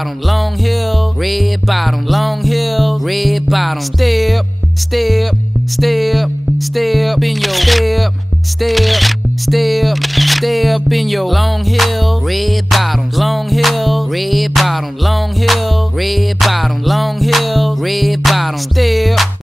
bottom. Long hill, red bottom. Long hill, red bottom. Step, step, step, step in your step, step, step, step in your long hill, red bottom. Long hill, red bottom. Long hill, red bottom. Long hill, red bottom. Step.